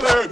together.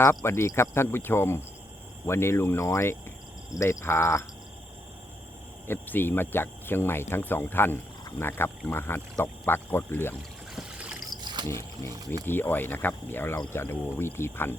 ครับสวัสดีครับท่านผู้ชม วันนี้ลุงน้อยได้พา FC มาจากเชียงใหม่ทั้งสองท่านนะครับ มาหัดตกปลากดเหลือง นี่นี่วิธีอ่อยนะครับ เดี๋ยวเราจะดูวิธีพัน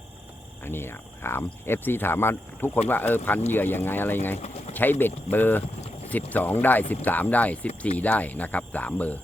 อันนี้อะถาม FC ถามมาทุกคนว่าเออพันเหยื่อยังไงอะไรยังไง ใช้เบ็ดเบอร์ 12 ได้ 13 ได้ 14 ได้นะครับ 3 เบอร์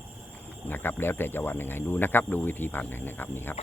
นะครับ แล้วแต่จะวันยังไงดูนะครับ ดูวิธีพันนะครับนี่ครับ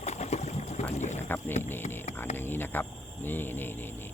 พันเยอะนะครับนี่นี่นี่พันอย่างนี้นะครับ นี่นี่นี่นี่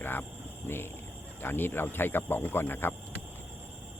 ครับนี่อันนี้เราใช้กระป๋องก่อนนะครับ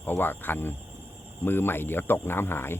เพราะว่าคันมือใหม่เดี๋ยวตกน้ำหาย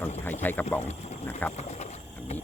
ต้องใช้ใช้กระป๋องนะครับ อันนี้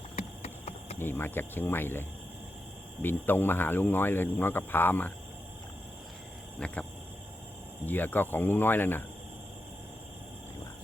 นี่มาจากเชียงใหม่เลย บินตรงมาหาลุงน้อยเลยลุงน้อยก็พามานะครับเหยื่อก็ของลุงน้อยแล้วนะ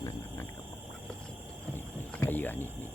นั่นนั่นนั่นกระป๋องนี่นี่ใช้เหยื่อนี่นี่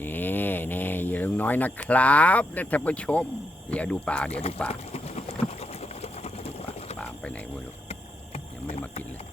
นี่นี่อย่าลืมน้อยนะครับนะท่านผู้ชม เดี๋ยวดูป่าเดี๋ยวดูป่าดูป่าป่าไปไหนไม่รู้ยังไม่มากินเลย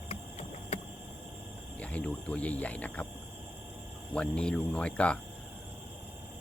เดี๋ยวให้ดูตัวใหญ่ ๆนะครับ วันนี้ลุงน้อยก็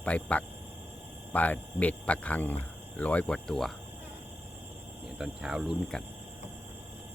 ไปปักปลาเบ็ดปลาคังร้อยกว่าตัว เดี๋ยวตอนเช้าลุ้นกัน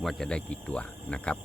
ว่าจะได้กี่ตัวนะครับ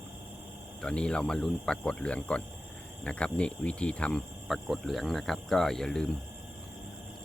ตอนนี้เรามาลุ้นปรากฏเหลืองก่อนนะครับ นี่วิธีทำปรากฏเหลืองนะครับ ก็อย่าลืม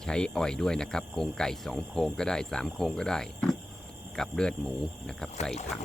ใช้อ่อยด้วยนะครับ โครงไก่สองโครงก็ได้สามโครงก็ได้ กับเลือดหมูนะครับ ใส่ถัง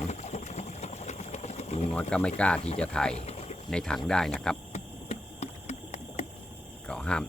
ลุงน้อยก็ไม่กล้าที่จะถ่ายในถังได้นะครับก็ห้าม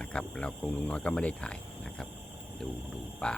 นะครับ เราคงลุงน้อยก็ไม่ได้ถ่ายนะครับ ดูดูปลา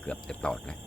เกือบจะตอดแล้ว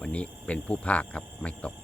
วันนี้เป็นผู้ภาคครับไม่ตก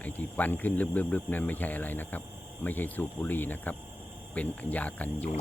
ไอ้ที่ฟันขึ้นลึบๆๆนั่นไม่ใช่อะไรนะครับ ไม่ใช่สูบบุหรี่นะครับ เป็นยากันยุง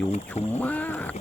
ยุงชุมมาก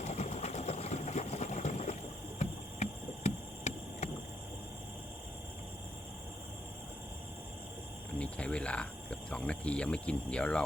อันนี้ใช้เวลาเกือบสองนาทียังไม่กิน เดี๋ยวเรา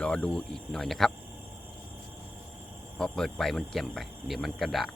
รอดูอีกหน่อยนะครับ พราะเปิดไฟมันแจ่มไป เดี๋ยวมันกระดาษ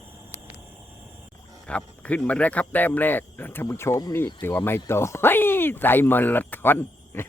ครับ ขึ้นมาแล้วครับแต้มแรกท่านผู้ชมนี่ถือว่าไม่โตเฮ้ยใส่มอลลทอน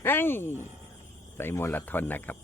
เฮ้ยใส่มอลลทอนนะครับ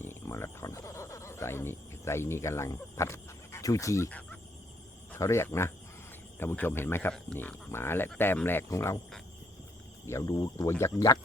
นี่มอลลทอนใส่นี่ใส่นี่กำลังผัดชูชีเขาเรียกนะท่านผู้ชมเห็นไหมครับ นี่มาและแต้มแรกของเรา เดี๋ยวดูตัวยักษ์ยักษ์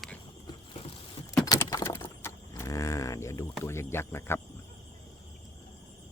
เดี๋ยวดูตัวยักษ์ยักษ์นะครับ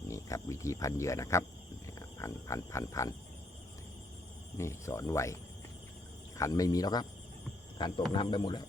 นี่ครับวิธีพันเหยื่อนะครับ พันพันพันพันนี่สอนไวขันไม่มีแล้วครับขันตกน้ำไปหมดแล้ว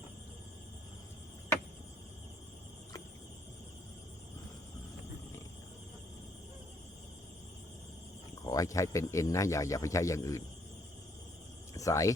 ขอให้ใช้เป็นเอ็นนะอย่าอย่าไปใช้อย่างอื่น สาย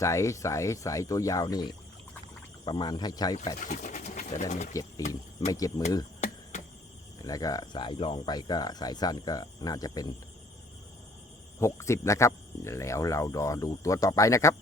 สายสายสายตัวยาวนี่ ประมาณให้ใช้แปดสิบจะได้ไม่เจ็บตีน ไม่เจ็บมือ แล้วก็สายรองไปก็สายสั้นก็น่าจะเป็น 60 นะครับ แล้วเรารอดูตัวต่อไปนะครับ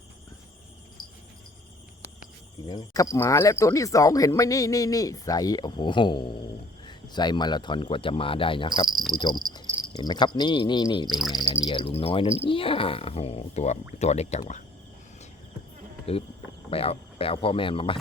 ครับมาแล้วตัวที่สองเห็นไหมนี่นี่นี่ใส่โอ้โหใส่มาราธอนกว่าจะมาได้นะครับ ผู้ชม เห็นไหมครับ นี่นี่นี่เป็นไงนะเนี่ยลุงน้อยนะเนี่ยโอ้โหตัวตัวเด็กจังวะหรือไปเอาไปเอาพ่อแม่มาบ้าง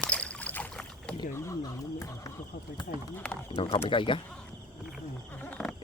เดี๋ยวนี่หน่อยไม่เอาเขาเข้าไปใกล้นี่ต้องเข้าไปใกล้อีกอะ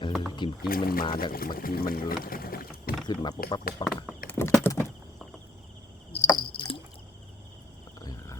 เออกิมกี้มันมาแต่เมื่อกี้มันขึ้นมาปุ๊บปั๊บปุ๊บปั๊บ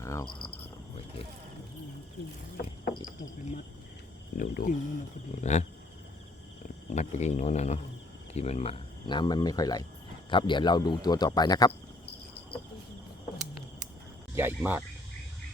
อ้าวโอเคดูดูนะมัดไปกิ่งโน้นนะเนาะที่มันมา น้ำมันไม่ค่อยไหล ครับ เดี๋ยวเราดูตัวต่อไปนะครับ ใหญ่มาก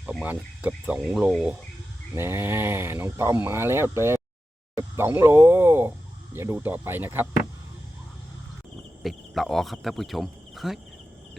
ประมาณเกือบสองโลแน่น้องต้อมมาแล้วแต่เกือบสองโล อย่าดูต่อไปนะครับ ติดต่อครับท่านผู้ชม เฮ้ย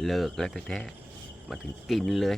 เลิกแล้วแท้ๆมาถึงกินเลย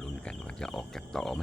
ลุ้นกันว่าจะออกจากต่อไหม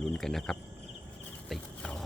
ลุ้นกันนะครับ ติดต่อ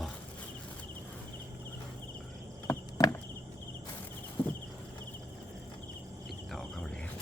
ติดต่อเข้าแล้ว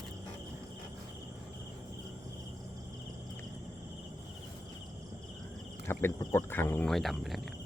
ถ้าเป็นปรากฏคังลุงน้อยดำไปแล้วเนี่ย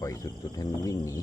ปล่อยสุดๆให้มันวิ่งหนี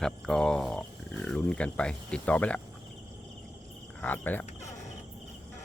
ครับก็ลุ้นกันไป ติดต่อไปแล้ว ขาดไปแล้ว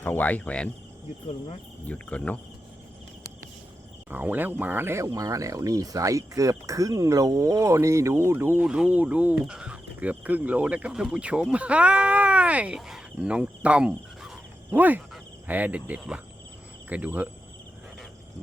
ถวายแหวนหยุดก่อนลุงน้อยหยุดก่อนเนาะเอาแล้วมาแล้วมาแล้วนี่ใสเกือบครึ่งโลนี่ดูดูดูดูเกือบครึ่งโลนะครับท่านผู้ชมฮ่ายน้องต้อมเว้ยแพ้เด็ดๆว่ะก็ดูเหอะ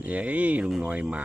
เย้ยลุงน้อยมา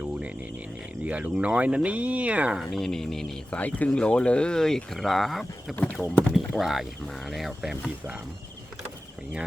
ดูนี่นี่นี่นี่เหยื่อลุงน้อยนะเนี่ยนี่นี่นี่นี่สายครึ่งโลเลยครับท่านผู้ชมนี่วายมาแล้วแต้มที่สามเป็นไง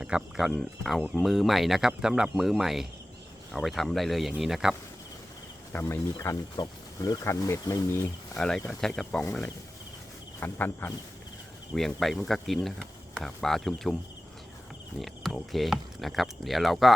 นะครับกันเอามือใหม่นะครับสำหรับมือใหม่ เอาไปทำได้เลยอย่างนี้นะครับถ้าไม่มีคันตกหรือคันเบ็ดไม่มีอะไรก็ใช้กระป๋องอะไรพันพันพันเหวียงไปมันก็กินนะครับถ้าปลาชุมชุมๆเนี่ยโอเคนะครับ เดี๋ยวเราก็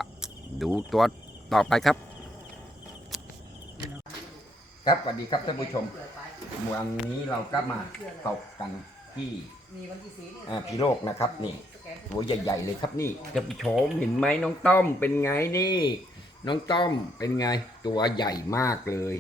ดูตัวต่อไปครับ ครับสวัสดีครับท่านผู้ชมวันนี้เราก็มาตกกันที่อ่าพี่โลกนะครับนี่ ตัวใหญ่ ๆ เลยครับนี่ท่านผู้ชมเห็นไหมน้องต้อมเป็นไงนี่ น้องต้อมเป็นไง ตัวใหญ่มากเลย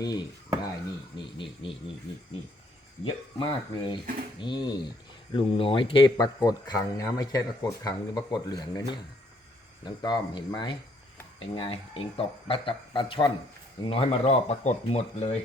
นี่ได้นี่นี่นี่นี่นี่นี่นี่เยอะมากเลย นี่ลุงน้อยเทพปรากฏขังนะ ไม่ใช่ปรากฏขังหรือปรากฏเหลืองนะเนี่ยน้องต้อมเห็นไหมเป็นไง เองตกปลาตะปลาช่อนลุงน้อยมารอบปรากฏหมดเลย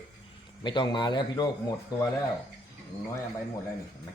ไม่ต้องมาแล้วพี่โลกหมดตัวแล้วลุงน้อยเอาไปหมดแล้วนี่เห็นไหม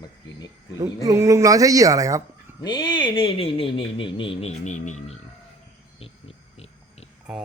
เมื่อกี้นี้คือลุงนี้นะลุงลุงน้อยใช้เหยื่ออะไรครับ นี่นี่นี่นี่นี่นี่นี่นี่นี่นี่นี่นี่นี่นี่นี่อ๋อ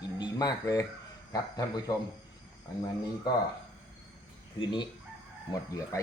กินดีมากเลย ครับท่านผู้ชมวันวันนี้ก็ คืนนี้หมดเหยื่อไป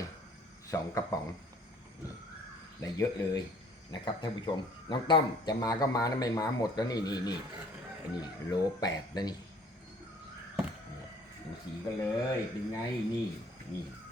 สองกระป๋องได้เยอะเลยนะครับท่านผู้ชม น้องต้อมจะมาก็มานะไม่มาหมดแล้วนี่นี่นี่อันนี่โลแปดแล้วนี่ดูสีก็เลยเป็นไงนี่นี่ไอ้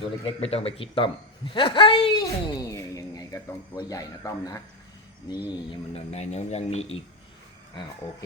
ตัวเล็กๆ ไม่ต้องไปคิดต้อมยังไงก็ต้องตัวใหญ่นะต้อมนะ นี่ยังมันในนี้ยังมีอีกอ้าวโอเค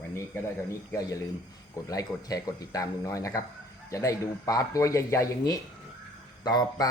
วันนี้ก็ได้เท่านี้ก็อย่าลืมกดไลค์กดแชร์กดติดตามลุงน้อยนะครับ จะได้ดูปลาตัวใหญ่ ๆ อย่างนี้ ต่อไป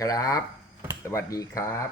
ครับ สวัสดีครับ